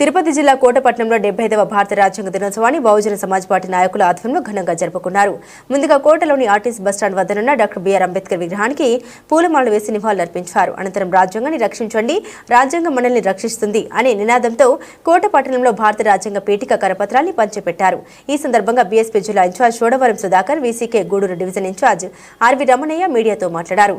తిరుపతి జిల్లా కోటపట్నంలో డెబ్బై భారత రాజ్యాంగ దినోత్సవాన్ని బహుజన సమాజ్ పార్టీ నాయకుల ఆధ్వర్యంలో ఘనంగా జరుపుకున్నారు. ముందుగా కోటలోని ఆర్టీసీ బస్టాండ్ వద్దనున్న డాక్టర్ బిఆర్ అంబేద్కర్ విగ్రహానికి పూలమాలలు వేసి నివాళులర్పించారు అనంతరం రాజ్యాంగాన్ని రక్షించండి రాజ్యాంగం మనల్ని రక్షిస్తుంది అనే నినాదంతో కోటపట్టణంలో భారత రాజ్యాంగ పీఠిక కరపత్రాన్ని పంచిపెట్టారు. ఈ సందర్భంగా బీఎస్పీ జిల్లా incharge Chodavaram Sudhakar VCK Gudur division incharge RV Ramanaiah మీడియాతో మాట్లాడారు.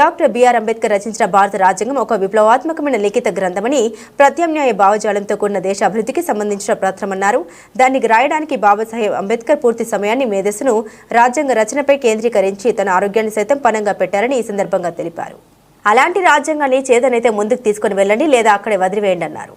డాక్టర్ బిఆర్ అంబేద్కర్ రచించిన భారత రాజ్యాంగం ఒక విప్లవాత్మకమైన లిఖిత గ్రంథమని ప్రత్యామ్నాయ భావజాలంతో కూడిన దేశ అభివృద్ధికి సంబంధించిన పత్రమన్నారు దాన్ని రాయడానికి బాబాసాహెబ్ అంబేద్కర్ పూర్తి సమయాన్ని మేధస్సును రాజ్యాంగ రచనపై కేంద్రీకరించి తన ఆరోగ్యాన్ని సైతం పనంగా పెట్టారని ఈ సందర్భంగా తెలిపారు. అలాంటి రాజ్యాంగాన్ని చేతనైతే ముందుకు తీసుకుని వెళ్ళండి లేదా అక్కడే వదిలివేయండి అన్నారు.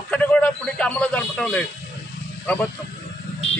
ఒక్కటి కూడా ఇప్పటికి అమలు జరపడం లేదు. ప్రభుత్వం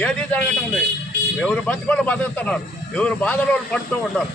ఏది జరగటం లేదు. ఎవరు బతుకోళ్ళు బతుకుతున్నారు ఎవరు బాధలు పడుతూ ఉన్నారు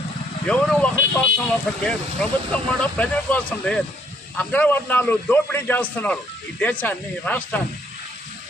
ఎవరు ఒకరి కోసం ఒకరు లేదు ప్రభుత్వం కూడా ప్రజల కోసం లేదు. అగ్రవర్ణాలు దోపిడీ చేస్తున్నారు ఈ దేశాన్ని రాష్ట్రాన్ని.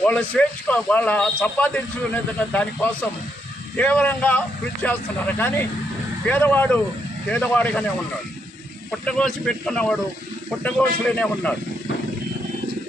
వాళ్ళ స్వేచ్ఛ వాళ్ళ సంపాదించుకునే దానికోసం తీవ్రంగా కృషి చేస్తున్నారు. కానీ పేదవాడు పేదవాడిగానే ఉన్నాడు. పుట్టగోసి పెట్టుకున్నవాడు పుట్టగోసులోనే ఉన్నాడు.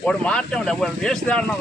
వాడు మారటం వాడు వేషధారణ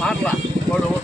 మారలా. వాడు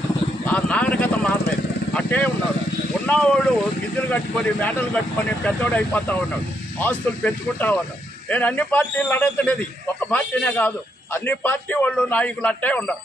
ఆ నాగరికత మారలేదు. అట్టే ఉన్నాడు. ఉన్నవాడు గిద్దెలు కట్టుకొని మేటలు కట్టుకొని పెద్దవాడు అయిపోతా ఉన్నాడు. ఆస్తులు పెంచుకుంటా ఉన్నాడు. నేను అన్ని పార్టీలు అడగలేదు ఒక పార్టీనే కాదు. అన్ని పార్టీ వాళ్ళు నాయకులు అట్టే ఉన్నారు.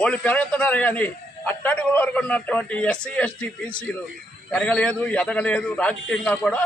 వాళ్ళు పెరుగుతున్నారు కానీ అట్టడుగు వరకు ఉన్నటువంటి ఎస్సీ ఎస్టీ బీసీలు పెరగలేదు ఎదగలేదు. రాజకీయంగా కూడా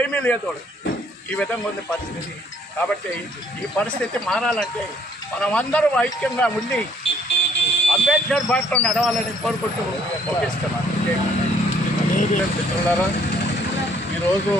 ఏమీ లేదు ఈ విధంగా ఉంది పరిస్థితి. కాబట్టి ఈ పరిస్థితి మారాలంటే మనమందరం ఐక్యంగా ఉండి అంబేద్కర్ బాటలో నడవాలని కోరుకుంటూ ముగిస్తున్నాను ఈరోజు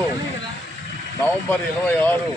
నవంబర్ ఇరవై ఆరు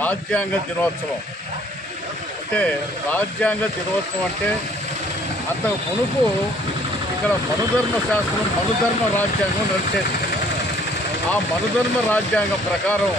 రాజ్యాంగ దినోత్సవం. అంటే రాజ్యాంగ దినోత్సవం అంటే అంత మునుపు ఇక్కడ మనుధర్మ శాస్త్రం మనుధర్మ రాజ్యాంగం నడిచేది. ఆ మనుధర్మ రాజ్యాంగం ప్రకారం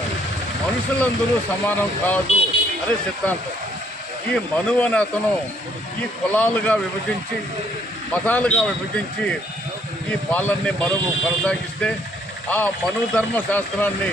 మనుషులందరూ సమానం కాదు అనే సిద్ధాంతం. ఈ మను అనే అతను ఈ కులాలుగా విభజించి మతాలుగా విభజించి ఈ పాలనని మనువు కొనసాగిస్తే ఆ మను ధర్మ శాస్త్రాన్ని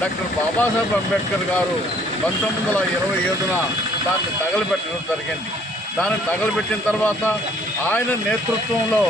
డాక్టర్ బాబాసాహెబ్ అంబేద్కర్ గారు పంతొమ్మిది వందల ఇరవై ఏడున దాన్ని తగలబెట్టడం జరిగింది. దాన్ని తగలబెట్టిన తర్వాత ఆయన నేతృత్వంలో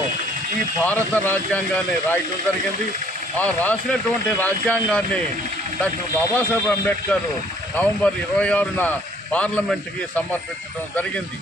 ఈ భారత రాజ్యాంగాన్ని రాయటం జరిగింది. ఆ రాసినటువంటి రాజ్యాంగాన్ని డాక్టర్ బాబాసాహెబ్ అంబేద్కర్ నవంబర్ ఇరవై ఆరున పార్లమెంట్కి సమర్పించడం జరిగింది.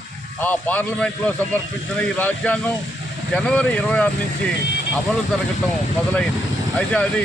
ఆ పార్లమెంట్లో సమర్పించిన ఈ రాజ్యాంగం జనవరి ఇరవై ఆరు నుంచి అమలు జరగటం మొదలైంది. అయితే అది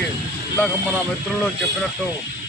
ఇందాక మన మిత్రులు చెప్పినట్టు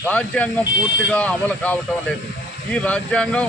రాజ్యాంగం పూర్తిగా అమలు కావటం లేదు. ఈ రాజ్యాంగం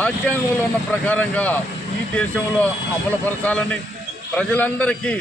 రాజ్యాంగంలో ఉన్న ప్రకారంగా ఈ దేశంలో అమలుపరచాలని ప్రజలందరికీ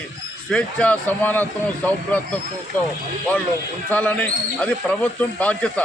స్వేచ్ఛ సమానత్వం సౌభ్రతత్వంతో వాళ్ళు ఉంచాలని అది ప్రభుత్వం బాధ్యత.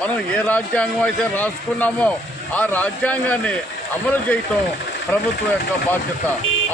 మనం ఏ రాజ్యాంగం అయితే రాసుకున్నామో ఆ రాజ్యాంగాన్ని అమలు చేయటం ప్రభుత్వం యొక్క బాధ్యత.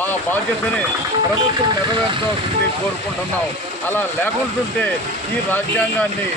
ఆ బాధ్యతని ప్రభుత్వం నెరవేర్చవలసింది కోరుకుంటున్నాం. అలా లేకుంటుంటే ఈ రాజ్యాంగాన్ని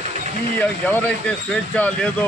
ఈ ఎవరైతే స్వేచ్ఛ లేదో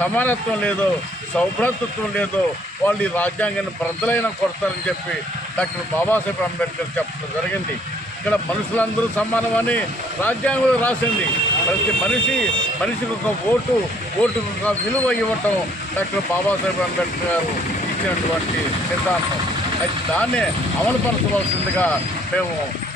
సమానత్వం లేదో సౌభ్రతత్వం లేదో వాళ్ళు ఈ రాజ్యాంగాన్ని ప్రజలైన కొడతారని చెప్పి డాక్టర్ బాబాసాహెబ్ అంబేద్కర్ చెప్పడం జరిగింది. ఇక్కడ మనుషులందరూ సమానమని రాజ్యాంగంలో రాసింది. ప్రతి మనిషి మనిషికి ఒక ఓటు ఓటుకు ఒక విలువ ఇవ్వటం డాక్టర్ బాబాసాహెబ్ అంబేద్కర్ గారు ఇచ్చినటువంటి సిద్ధాంతం. అయితే దాన్నే అమలుపరచవలసిందిగా మేము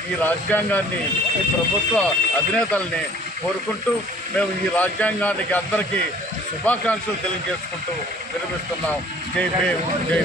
ఈ రాజ్యాంగాన్ని ఈ ప్రభుత్వ అధినేతల్ని కోరుకుంటూ మేము ఈ రాజ్యాంగానికి అందరికీ శుభాకాంక్షలు తెలియజేసుకుంటూ విరమిస్తున్నాం. జై భీమ్ జై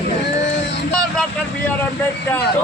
డాక్టర్ బిఆర్ అంబేద్కర్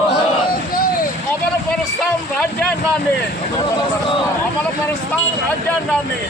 అమలు పరుస్తాం రాజ్యాంగాన్ని. అమలు పరుస్తాం రాజ్యాంగాన్ని.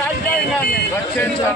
రాజ్యాంగాన్ని. రక్షించండి